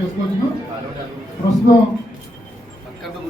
చేసుకోవచ్చు. ప్రస్తుతం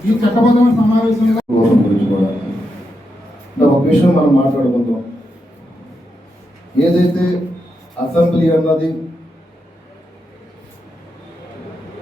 ఈ చట్టబద్ధమైన సమావేశంలో ఒక విషయం మనం మాట్లాడుకుందాం. ఏదైతే అసెంబ్లీ అన్నది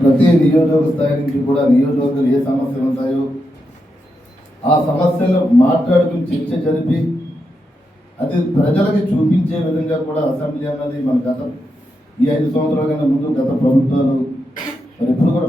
ప్రతి నియోజకవర్గ స్థాయి నుంచి కూడా నియోజకవర్గాలు ఏ సమస్యలు ఉంటాయో ఆ సమస్యలు మాట్లాడుకుని చర్చ జరిపి అది ప్రజలకి చూపించే విధంగా కూడా అసెంబ్లీ అన్నది మన గత ఈ ఐదు సంవత్సరాల కన్నా ముందు గత ప్రభుత్వాలు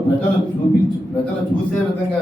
ప్రజలు చూపించు ప్రజలు చూసే విధంగా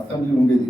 అసెంబ్లీ ఉండేది.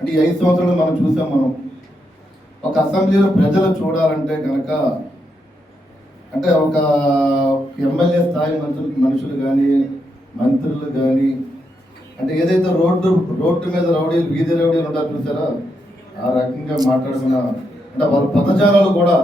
అంటే ఈ ఐదు సంవత్సరాలు మనం చూసాం మనం. ఒక అసెంబ్లీలో ప్రజలు చూడాలంటే కనుక అంటే ఒక ఎమ్మెల్యే స్థాయి మనుషులు మనుషులు కానీ మంత్రులు కానీ అంటే ఏదైతే రోడ్డు రోడ్డు మీద రౌడీలు వీధి రౌడీలు ఉంటారు చూసారా? ఆ రకంగా మాట్లాడుకున్న అంటే వాళ్ళ పదజాలాలు కూడా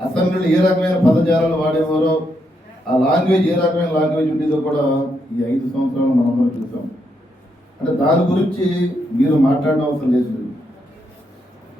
అసెంబ్లీలో ఏ రకమైన పదజాలాలు వాడేవారో ఆ లాంగ్వేజ్ ఏ రకమైన లాంగ్వేజ్ ఉండేదో కూడా ఈ ఐదు సంవత్సరాలు మనందరం చూసాం. అంటే దాని గురించి మీరు మాట్లాడడం అవసరం లేదు.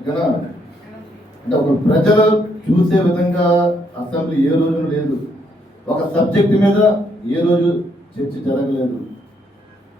కదా? అంటే ఒక ప్రజలు చూసే విధంగా అసెంబ్లీ ఏ రోజు లేదు. ఒక సబ్జెక్ట్ మీద ఏ రోజు చర్చ జరగలేదు.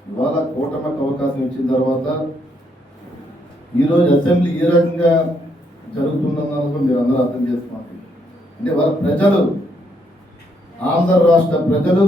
ఇవాళ కూటమికి అవకాశం ఇచ్చిన తర్వాత ఈరోజు అసెంబ్లీ ఏ రకంగా జరుగుతుందన్నది మీరు అందరూ అర్థం చేసుకోండి అంటే వాళ్ళ ప్రజలు ఆంధ్ర రాష్ట్ర ప్రజలు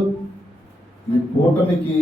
ఈ కూటమికి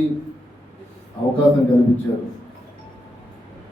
అవకాశం కల్పించారు.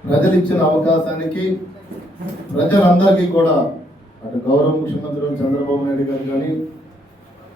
ప్రజలు ఇచ్చిన అవకాశానికి ప్రజలందరికీ కూడా అటు గౌరవ ముఖ్యమంత్రి చంద్రబాబు నాయుడు గారు కానీ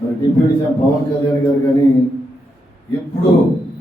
మరి డిప్యూటీ సీఎం పవన్ కళ్యాణ్ గారు కానీ ఎప్పుడు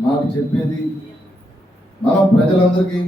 మాకు చెప్పేది మనం ప్రజలందరికీ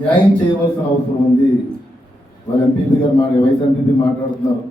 న్యాయం చేయవలసిన అవసరం ఉంది. వాళ్ళ ఎంపీపీ గారు మా వైస్ ఎంపీపీ మాట్లాడుతున్నారు.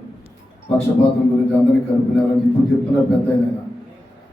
పక్షపాతం గురించి అందరినీ కలిపినారని ఇప్పుడు చెప్తున్నారు పెద్ద ఆయన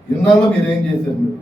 ఇన్నాళ్ళు మీరు ఏం చేశారు మీరు?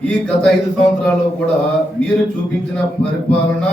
ఈ గత ఐదు సంవత్సరాల్లో కూడా మీరు చూపించిన పరిపాలన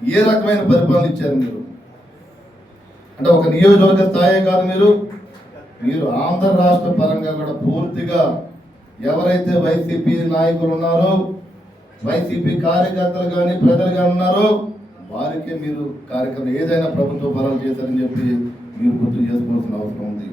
ఏ రకమైన పరిపాలన ఇచ్చారు మీరు? అంటే ఒక నియోజకవర్గ స్థాయి కాదు మీరు. మీరు ఆంధ్ర రాష్ట్ర పరంగా కూడా పూర్తిగా ఎవరైతే వైసీపీ నాయకులు ఉన్నారో వైసీపీ కార్యకర్తలు కానీ ప్రజలు కానీ ఉన్నారో వారికే మీరు కార్యక్రమం ఏదైనా ప్రభుత్వ పరాలు చేశారని చెప్పి మీరు గుర్తు చేసుకోవాల్సిన అవసరం ఉంది.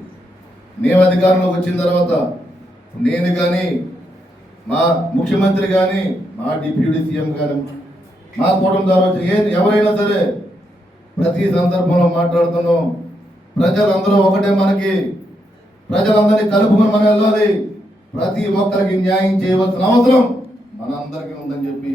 మేము అధికారంలోకి వచ్చిన తర్వాత నేను కానీ మా ముఖ్యమంత్రి కానీ మా డిప్యూటీ సీఎం కానీ మా కూటమి ద్వారా ఏ ఎవరైనా సరే ప్రతి సందర్భంలో మాట్లాడుతున్నాం. ప్రజలందరూ ఒకటే మనకి. ప్రజలందరినీ కలుపుకొని మనం వెళ్ళాలి ప్రతి ఒక్కరికి న్యాయం చేయవలసిన అవసరం మనందరికీ ఉందని చెప్పి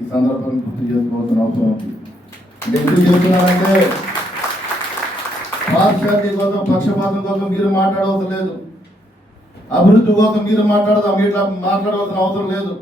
ఈ సందర్భాన్ని గుర్తు చేసుకోవాల్సిన అవసరం ఉంది. అంటే ఎందుకు చెప్తున్నానంటే పార్షాలిటీ కోసం పక్షపాతం కోసం మీరు మాట్లాడవలసిన లేదు. అభివృద్ధి కోసం మీరు మాట్లాడదాం ఇట్లా మాట్లాడవలసిన అవసరం లేదు.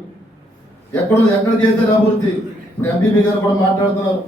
ఎక్కడ ఎక్కడ చేశారు అభివృద్ధి? ఇప్పుడు ఎంపీపీ గారు కూడా మాట్లాడుతున్నారు.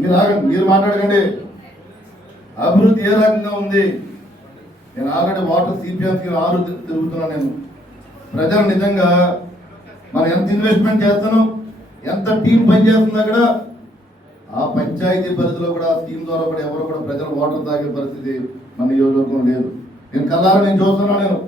మీరు ఆగండి మీరు మాట్లాడకండి. అభివృద్ధి ఏ రకంగా ఉంది? నేను ఆల్రెడీ వాటర్ సిపిఎంకి ఆరు తిరుగుతున్నాను నేను. ప్రజలు నిజంగా మనం ఎంత ఇన్వెస్ట్మెంట్ చేస్తున్నాం ఎంత టీం పనిచేస్తుంది అక్కడ? ఆ పంచాయతీ పరిధిలో కూడా స్కీమ్ ద్వారా కూడా ఎవరు కూడా ప్రజలు వాటర్ తాగే పరిస్థితి మన నియోజకవర్గం లేదు. నేను కల్లారా నేను చూస్తున్నాను నేను.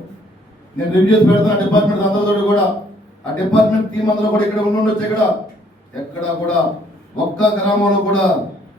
నేను రివ్యూస్ పెడతాను డిపార్ట్మెంట్ అందరితో కూడా. ఆ డిపార్ట్మెంట్ టీం అందరూ కూడా ఇక్కడ ఉండి ఉండొచ్చు ఇక్కడ. ఎక్కడ కూడా ఒక్క గ్రామంలో కూడా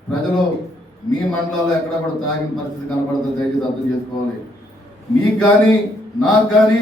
ప్రజలు మీ మండలాల్లో ఎక్కడ కూడా తాగిన పరిస్థితి కనపడుతుంది దయచేసి అర్థం చేసుకోవాలి. మీకు కానీ నాకు కానీ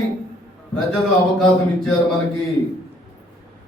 ప్రజలు అవకాశం ఇచ్చారు మనకి.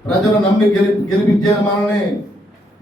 ప్రజలు నమ్మి గెలి గెలిపించారు మనల్ని.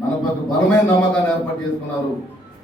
మన పక్క బలమైన నమ్మకాన్ని ఏర్పాటు చేసుకున్నారు.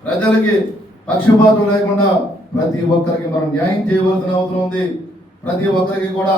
ప్రజలకి పక్షపాతం లేకుండా ప్రతి ఒక్కరికి మనం న్యాయం చేయవలసిన అవసరం ఉంది. ప్రతి ఒక్కరికి కూడా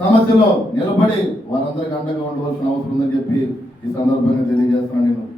సమస్యలో నిలబడి వారందరికీ అండగా ఉండవలసిన అవసరం ఉందని చెప్పి ఈ సందర్భంగా తెలియజేస్తున్నాను నేను.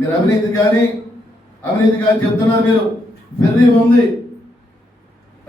మీరు అవినీతి కానీ అవినీతి కానీ చెప్తున్నారు మీరు. ఫెర్రీ ఉంది.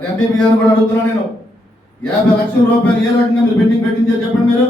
ఎంపీపీ గారిని కూడా అడుగుతున్నాను నేను. యాభై లక్షల రూపాయలు ఏ రకంగా మీరు పెండింగ్ పెట్టించారు చెప్పండి మీరు?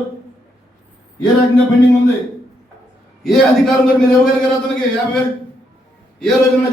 ఏ రకంగా పెండింగ్ ఉంది? ఏ అధికారం కూడా మీరు ఇవ్వగలిగారు అతనికి? యాభై వేలు? ఏ రోజున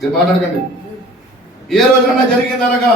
మీరు మాట్లాడకండి. ఏ రోజున జరిగిందనగా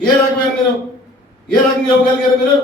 ఏ రకమైన మీరు? ఏ రకంగా ఇవ్వగలిగారు మీరు?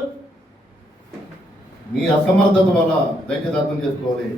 మీ అసమర్థత వల్ల దయచేసి అర్థం చేసుకోవాలి.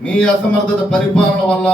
మీ అసమర్థత పరిపాలన వల్ల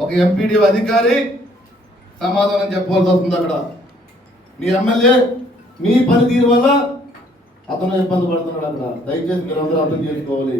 ఒక ఎంపీడీ అధికారి సమాధానం చెప్పవలసి వస్తుంది అక్కడ. మీ ఎమ్మెల్యే మీ పనితీరు వల్ల అతను ఇబ్బంది పడుతున్నాడు అక్కడ. దయచేసి మీరు అందరూ అర్థం చేసుకోవాలి.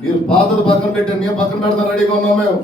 మీరు పాతది పక్కన పెట్టండి. మేము పక్కన పెడతాం రెడీగా ఉన్నాం మేము.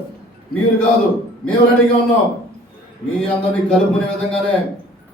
మీరు కాదు మేము రెడీగా ఉన్నాం. మీ అందరినీ కలుపుకునే విధంగానే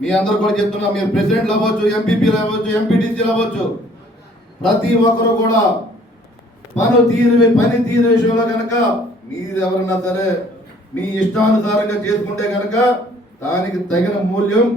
మీ అందరూ కూడా చెప్తున్నా మీరు ప్రెసిడెంట్లు అవ్వచ్చు ఎంపీపీలు అవ్వచ్చు ఎంపీటీసీలు అవ్వచ్చు. ప్రతి ఒక్కరు కూడా పను తీరు పని తీరు విషయంలో కనుక మీరు ఎవరన్నా సరే మీ ఇష్టానుసారంగా చేసుకుంటే కనుక దానికి తగిన మూల్యం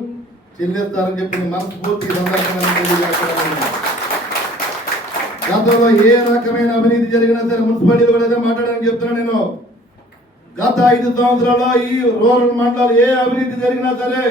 తెలియజేస్తారని చెప్పి మనస్ఫూర్తి సందర్భంగా గతంలో ఏ రకమైన అవినీతి జరిగినా సరే మున్సిపాలిటీలు కూడా మాట్లాడాలని చెప్తున్నా నేను. గత ఐదు సంవత్సరాల్లో ఈ రూరల్ మండలాలు ఏ అవినీతి జరిగినా సరే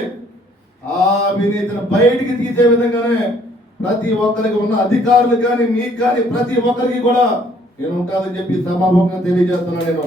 ఆ అవినీతిని బయటికి తీసే విధంగానే ప్రతి ఒక్కరికి ఉన్న అధికారులు కానీ మీకు కానీ ప్రతి ఒక్కరికి కూడా నేను ఉంటానని చెప్పి సభాముఖంగా తెలియజేస్తున్నాను నేను.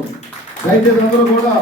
దయచేసి అందరూ కూడా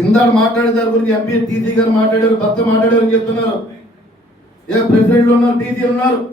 ఇందాక మాట్లాడే దాని గురించి ఎంపీ టీసీ గారు మాట్లాడారు భర్త మాట్లాడారు అని చెప్తున్నారు. ఏ ప్రెసిడెంట్లు ఉన్నారు టీసీలు ఉన్నారు.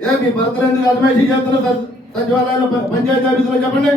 ఏ మీ భర్తలు ఎందుకు అజమాయిషీ చేస్తున్నారు సచివాలయాలు పంచాయతీ ఆఫీసులో చెప్పండి.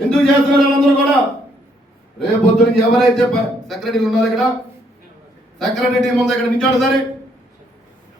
ఎందుకు చేస్తున్నారు వాళ్ళందరూ కూడా? రేపు పొద్దున ఎవరైతే సెక్రటరీలు ఉన్నారు ఇక్కడ సెక్రటరీ టీం ఉంది ఇక్కడ నించాడు సరే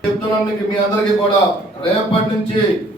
చెప్తున్నాను మీ అందరికీ కూడా రేపటి నుంచి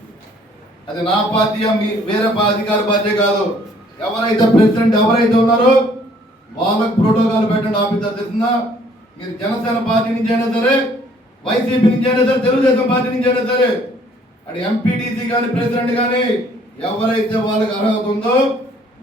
అది నా పార్టీ మీ వేరే పా- అధికార పార్టీ కాదు. ఎవరైతే ప్రెసిడెంట్ ఎవరైతే ఉన్నారో వాళ్ళకు ప్రోటోకాల్ పెట్టండి ఆఫీసర్ తెలిసిందా మీరు జనసేన పార్టీ నుంచి అయినా సరే వైసీపీ నుంచి అయినా సరే తెలుగుదేశం పార్టీ నుంచి అయినా సరే అటు ఎంపీటీసీ కానీ ప్రెసిడెంట్ కానీ ఎవరైతే వాళ్ళకి అర్హత ఉందో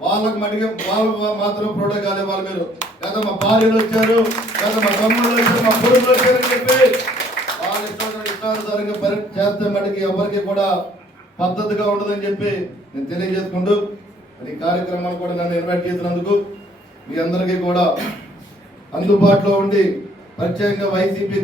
వాళ్ళకి మటుకే వాళ్ళు మాత్రం ప్రోటోకాల్ ఇవ్వాలి మీరు. కదా మా భార్యలు వచ్చారు కదా మా తమ్ముళ్ళు వచ్చారు మా కొడుకులు వచ్చారు అని చెప్పి వాళ్ళు ఇష్టం ఇష్టానుసారంగా పరి చేస్తే మటుకు ఎవరికి కూడా పద్ధతిగా ఉండదని చెప్పి నేను తెలియజేసుకుంటూ మరి ఈ కార్యక్రమాలు కూడా నన్ను ఇన్వైట్ చేసినందుకు మీ అందరికీ కూడా అందుబాటులో ఉండి ప్రత్యేకంగా వైసీపీ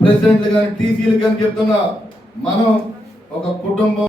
ప్రెసిడెంట్లు కానీ టీసీలు కానీ చెప్తున్నా మనం ఒక కుటుంబం